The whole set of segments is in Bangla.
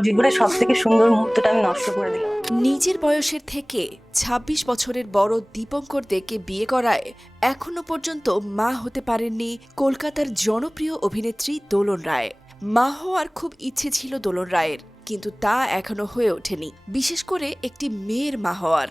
জীবনের সব থেকে সুন্দর মুহূর্তটা আমি নষ্ট করে দিলাম। নিজের বয়সের থেকে ২৬ বছরের বড় দীপঙ্কর দেকে বিয়ে করায় এখনও পর্যন্ত মা হতে পারেননি কলকাতার জনপ্রিয় অভিনেত্রী দোলন রায়। মা হওয়ার খুব ইচ্ছে ছিল দোলন রায়ের, কিন্তু তা এখনও হয়ে ওঠেনি, বিশেষ করে একটি মেয়ের মা হওয়ার।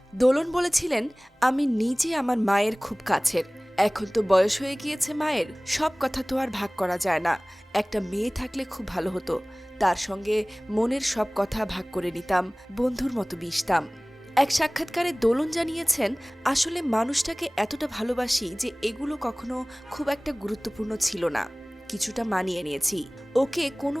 দোলন বলেছিলেন, আমি নিজে আমার মায়ের খুব কাছের। এখন তো বয়স হয়ে গিয়েছে মায়ের, সব কথা তো আর ভাগ করা যায় না। একটা মেয়ে থাকলে খুব ভালো হতো। তার সঙ্গে মনের সব কথা ভাগ করে নিতাম, বন্ধুর মতো বিষতাম এক সাক্ষাৎকারে দোলন জানিয়েছেন, আসলে মানুষটাকে এতটা ভালোবাসি যে এগুলো কখনো খুব একটা গুরুত্বপূর্ণ ছিল না। কিছুটা মানিয়ে নিয়েছি। ওকে কোনো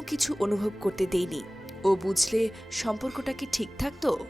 কিছু অনুভব করতে দেইনি। ও বুঝলে সম্পর্কটা কি ঠিক থাকতো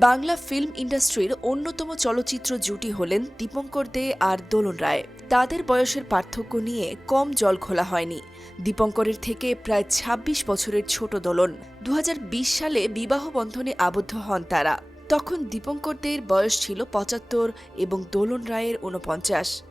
বাংলা ফিল্ম ইন্ডাস্ট্রির অন্যতম চলচ্চিত্র জুটি হলেন দীপঙ্কর দে আর দোলন রায়। তাদের বয়সের পার্থক্য নিয়ে কম জল খোলা হয়নি। দীপঙ্করের থেকে প্রায় ২৬ বছরের ছোট দোলন। দু হাজার বিশ সালে বিবাহ বন্ধনে আবদ্ধ হন তারা। তখন দীপঙ্কর দের বয়স ছিল পঁচাত্তর এবং দোলন রায়ের ঊনপঞ্চাশ।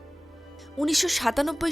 উনিশশো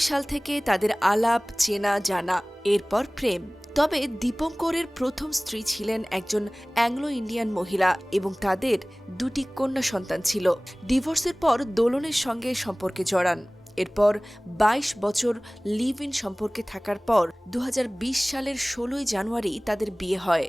সাল থেকে তাদের আলাপ, চেনা, জানা, এরপর প্রেম। তবে দীপঙ্করের প্রথম স্ত্রী ছিলেন একজন অ্যাংলো ইন্ডিয়ান মহিলা এবং তাদের দুটি কন্যা সন্তান ছিল। ডিভোর্সের পর দোলনের সঙ্গে সম্পর্কে জড়ান। এরপর ২২ বছর লিভ ইন সম্পর্কে থাকার পর দু হাজার বিশ সালের ষোলোই জানুয়ারি তাদের বিয়ে হয়।